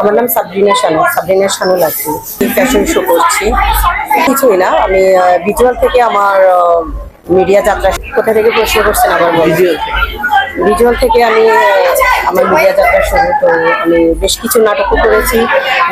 আমার নাম সাবরিনা শানু। সাবরিনা শানু লাগছে ফ্যাশন শো করছি। কিছুই না আমি ভিজুয়াল থেকে আমার মিডিয়া যাত্রা কোথা থেকে প্রশ্ন করছেন আবার ভিজুয়াল ভিজুয়াল থেকে। আমি আমার মিডিয়া যাত্রা শুরু। তো আমি বেশ কিছু নাটকও করেছি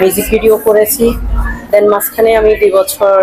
মিউজিক ভিডিও করেছি। দেন মাঝখানে আমি দুই বছর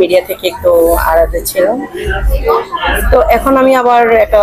মিডিয়া থেকে একটু আলাদা ছিলাম। তো এখন আমি আবার একটা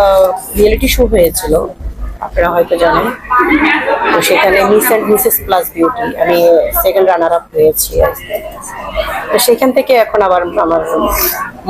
রিয়েলিটি শো হয়েছিল। আপনারা হয়তো জানেন। তো সেখানে miss and Mrs plus beauty আমি সেকেন্ড রানার আপ হয়েছি তো সেখান থেকে এখন আবার আমার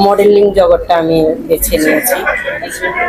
মডেলিং জগৎটা আমি বেছে নিয়েছি।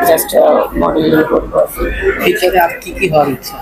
জাস্ট মডেলিং করব আর কি। ফিউচারে আর কি কি হওয়ার ইচ্ছা?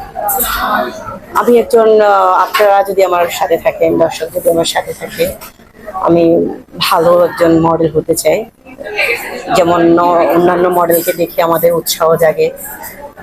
আমি একজন আপনারা যদি আমার সাথে থাকেন দর্শক যদি আমার সাথে থাকে আমি ভালো একজন মডেল হতে চাই। যেমন অন্যান্য মডেলকে দেখে আমাদের উৎসাহ জাগে।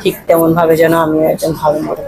ঠিক তেমন ভাবে যেন আমি একজন ভালো মডেল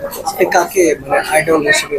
কাকে মানে আইডল হিসেবে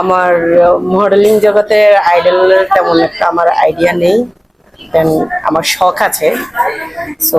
আমার মডেলিং জগতে আইডলের তেমন একটা আমার আইডিয়া নেই। দেন আমার শখ আছে। সো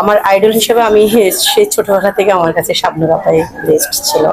আমার আইডল হিসেবে আমি সেই ছোটবেলা থেকে আমার কাছে শাবনুর আপাই বেস্ট ছিল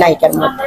নায়িকার মধ্যে।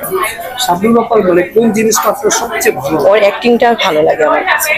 শাবনুর ব্যাপার মানে কোন জিনিসটা আপনার সবচেয়ে ভালো ওর অ্যাক্টিংটা ভালো লাগে আমার কাছে।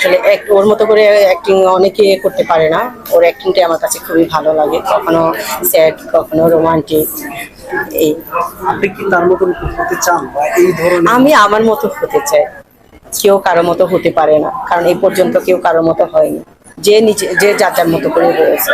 আসলে এক- ওর মতো করে অ্যাক্টিং অনেকে করতে পারে না। ওর অ্যাক্টিংটাই আমার কাছে খুবই ভালো লাগে। কখনো স্যাড কখনো রোমান্টিক এই। আপনি কি তার মতন হতে চান এই ধরনের আমি আমার মতো হতে চাই। কেউ কারও মতো হতে পারে না। কারণ এই পর্যন্ত কেউ কারও মতো হয়নি। যে নিজে যে যার যার মতো করে রয়েছে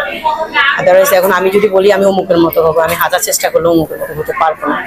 আদারওয়াইজ এখন আমি যদি বলি আমি অমুকের মতো হব। আমি হাজার চেষ্টা করলেও অমুকের মতো হতে পারব না।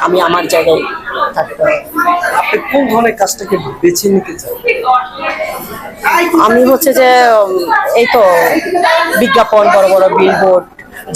আমি আমার জায়গায় থাকতে হবে। আপনি কোন ধরনের কাজটাকে বেছে নিতে চান? আমি হচ্ছে যে এই তো বিজ্ঞাপন বড় বড় বিলবোর্ড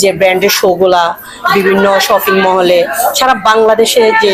যে ব্র্যান্ডের শোগুলা বিভিন্ন শপিং মহলে সারা বাংলাদেশে যে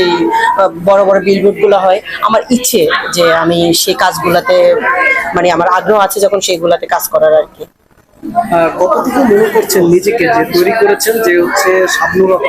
বড় বড় বিলবোর্ডগুলো হয় আমার ইচ্ছে যে আমি সেই কাজগুলাতে মানে আমার আগ্রহ আছে যখন সেইগুলাতে কাজ করার আর কি। কতটুকু মনে করছেন নিজেকে যে তৈরি করেছেন যে হচ্ছে হবে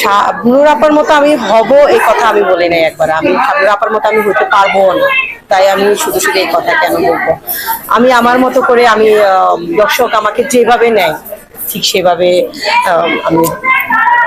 শাবনুর আপার মতো আমি হব এই কথা আমি বলি নাই একবার। আমি শাবনুর আপার মতো আমি হতে পারব না। তাই আমি শুধু শুধু এই কথা কেন বলব? আমি আমার মতো করে আমি দর্শক আমাকে যেভাবে নেয় ঠিক সেভাবে আমি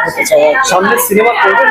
হতে চাই সামনে সিনেমা করবেন?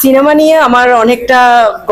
সিনেমা নিয়ে আমার অনেকটা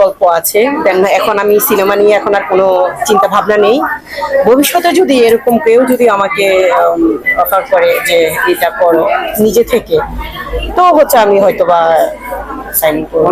গল্প আছে। দেন এখন আমি সিনেমা নিয়ে এখন আর কোনো চিন্তা ভাবনা নেই। ভবিষ্যতে যদি এরকম কেউ যদি আমাকে অফার করে যে এটা করো নিজে থেকে তো হচ্ছে আমি হয়তো বা সাইন করব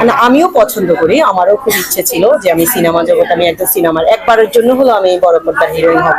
মানে আমিও পছন্দ করি আমারও খুব ইচ্ছে ছিল যে আমি সিনেমা জগৎ আমি একজন সিনেমার একবারের জন্য হলো আমি বড় পর্দার হিরোইন হব।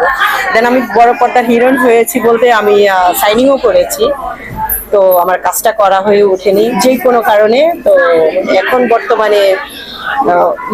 দেন আমি বড় পর্দার হিরোইন হয়েছি বলতে আমি সাইনিংও করেছি। তো আমার কাজটা করা হয়ে ওঠেনি যে কোনো কারণে। তো এখন বর্তমানে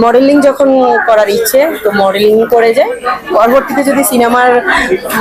মডেলিং যখন করার ইচ্ছে, তো মডেলিং করে যায় পরবর্তীতে যদি সিনেমার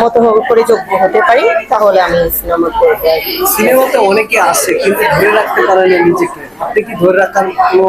মতো করে যোগ্য হতে পারি, তাহলে আমি সিনেমা করতে সিনেমাতে অনেকে আসে কিন্তু ধরে রাখতে পারে নিজেকে। আপনি কি ধরে রাখার কোনো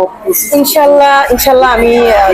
ইনশাল্লাহ ইনশাল্লাহ আমি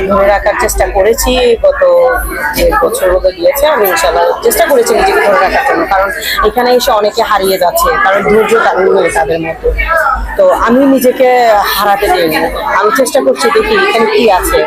ধরে রাখার চেষ্টা করেছি গত যে বছর হতে গিয়েছে আমি ইনশাল্লাহ চেষ্টা করেছি নিজেকে ধরে রাখার জন্য কারণ এখানে এসে অনেকে হারিয়ে যাচ্ছে কারণ ধৈর্য কারণ নেই তাদের মতো। তো আমি নিজেকে হারাতে দিইনি। আমি চেষ্টা করছি দেখি এখানে কি আছে।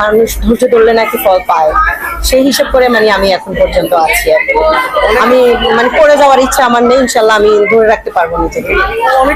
মানুষ ধৈর্য ধরলে নাকি ফল পায়। সেই হিসেব করে মানে আমি এখন পর্যন্ত আছি আর কি। আমি মানে পড়ে যাওয়ার ইচ্ছা আমার নেই ইনশাল্লাহ আমি ধরে রাখতে পারব নিজেকে।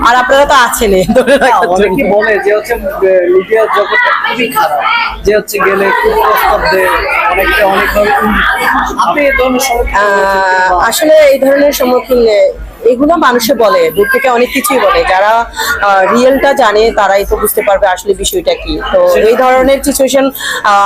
আর আপনারা তো আছেন ধরে জন্য। অনেকে বলে যে হচ্ছে মিডিয়া জগৎটা খুবই খারাপ যে হচ্ছে গেলে খুব প্রস্তাব দেয় অনেকটা আপনি এই ধরনের? আসলে এই ধরনের সম্মুখীন এগুলো মানুষে বলে দূর থেকে অনেক কিছুই বলে। যারা রিয়েলটা জানে তারাই তো বুঝতে পারবে আসলে বিষয়টা কি। তো এই ধরনের সিচুয়েশন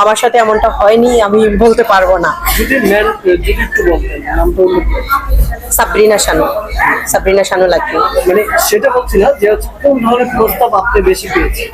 আমার সাথে এমনটা হয়নি আমি বলতে পারব না। সাবরিনা শানু। সাবরিনা শানু লাগবে। মানে সেটা বলছি না যে কোন ধরনের প্রস্তাব আপনি বেশি পেয়েছেন?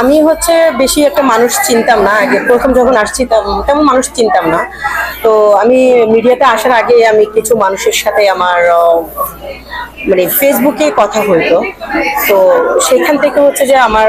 আমি হচ্ছে বেশি একটা মানুষ চিনতাম না। আগে প্রথম যখন আসছি তেমন মানুষ চিনতাম না। তো আমি মিডিয়াতে আসার আগে আমি কিছু মানুষের সাথে আমার মানে ফেসবুকে কথা হইতো। তো সেখান থেকে হচ্ছে যে আমার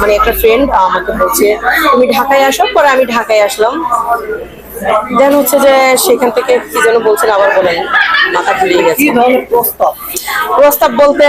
মানে একটা ফ্রেন্ড আমাকে বলছে তুমি ঢাকায় আসো পরে আমি ঢাকায় আসলাম। দেন হচ্ছে যে সেখান থেকে কি যেন বলছেন আবার বলেন মাথা ঘুরিয়ে গেছে। কি প্রস্তাব? প্রস্তাব বলতে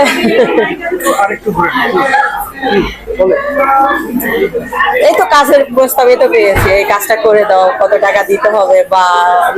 এই তো কাজের প্রস্তাবই তো পেয়েছি। এই কাজটা করে দাও, কত টাকা দিতে হবে বা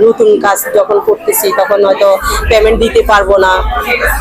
নতুন কাজ যখন করতেছি তখন হয়তো পেমেন্ট দিতে পারব না।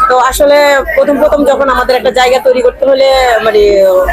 তো আসলে প্রথম প্রথম যখন আমাদের একটা জায়গা তৈরি করতে হলে মানে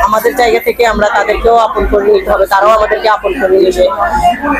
আমাদের জায়গা থেকে আমরা তাদেরকেও আপন করে নিতে হবে, তারাও আমাদেরকে আপন করে নেবে।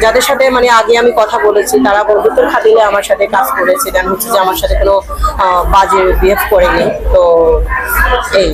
যাদের সাথে মানে আগে আমি কথা বলেছি, তারা বন্ধুত্বের খাতিলে আমার সাথে কাজ করেছে। দেন হচ্ছে যে আমার সাথে কোনো বাজে বিহেভ করেনি। তো এই।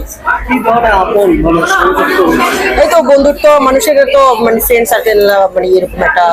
এই তো বন্ধুত্ব, মানুষের তো মানে ফ্রেন্ড সার্কেল মানে এরকম একটা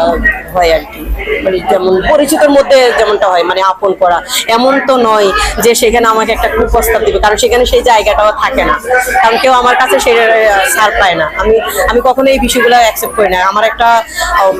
হয় আর কি। মানে যেমন পরিচিতর মধ্যে যেমনটা হয় মানে আপন করা। এমন তো নয় যে সেখানে আমাকে একটা কুপ্রস্তাব দিবে, কারণ সেখানে সেই জায়গাটাও থাকে না। কারণ কেউ আমার কাছে সে ছাড় পায় না। আমি আমি কখনো এই বিষয়গুলো অ্যাকসেপ্ট করি না। আমার একটা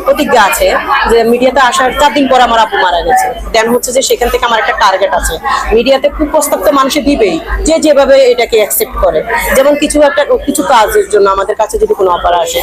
প্রতিজ্ঞা আছে যে মিডিয়াতে আসার চার দিন পর আমার আপু মারা গেছে। দেন হচ্ছে যে সেখান থেকে আমার একটা টার্গেট আছে। মিডিয়াতে কুপ্রস্তাব তো মানুষে দিবেই। যে যেভাবে এটাকে অ্যাকসেপ্ট করে। যেমন কিছু একটা, কিছু কাজের জন্য আমাদের কাছে যদি কোনো অফার আসে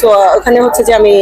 সো ওখানে হচ্ছে যে আমি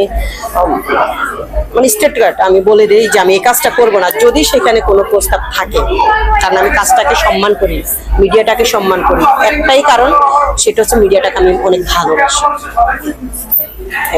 মানে স্টেট কার্ড আমি বলে দিই যে আমি এই কাজটা করব না। যদি সেখানে কোনো প্রস্তাব থাকে কারণ আমি কাজটাকে সম্মান করি, মিডিয়াটাকে সম্মান করি। একটাই কারণ, সেটা হচ্ছে মিডিয়াটাকে আমি অনেক ভালোবাসি।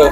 এই